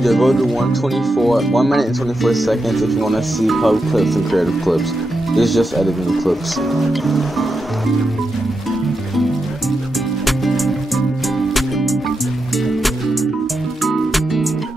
You'll go to 124, 1 minute and 24 seconds if you want to see public clips and creative clips. this is just editing clips.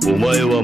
Omae.